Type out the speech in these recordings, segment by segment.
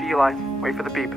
Eli. Wait for the beep.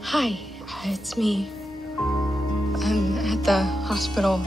Hi, it's me. I'm at the hospital.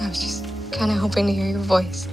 I was just kind of hoping to hear your voice.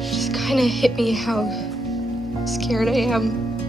Just kind of hit me how scared I am.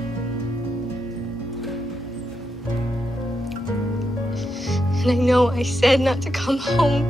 And I know I said not to come home.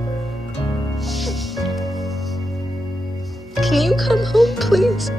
Can you come home, please?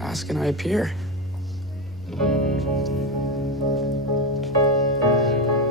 Ask and I appear.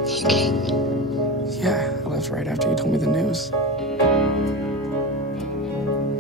You came. Yeah, I left right after you told me the news. I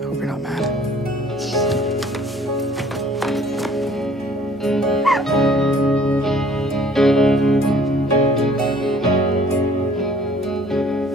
hope you're not mad.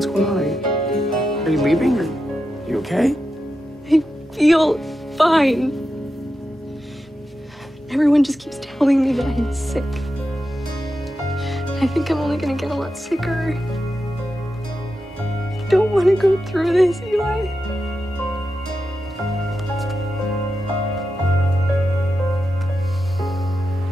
What's going on? Are you, are you leaving? Are you okay? I feel fine. Everyone just keeps telling me that I'm sick. I think I'm only gonna get a lot sicker. I don't want to go through this, Eli.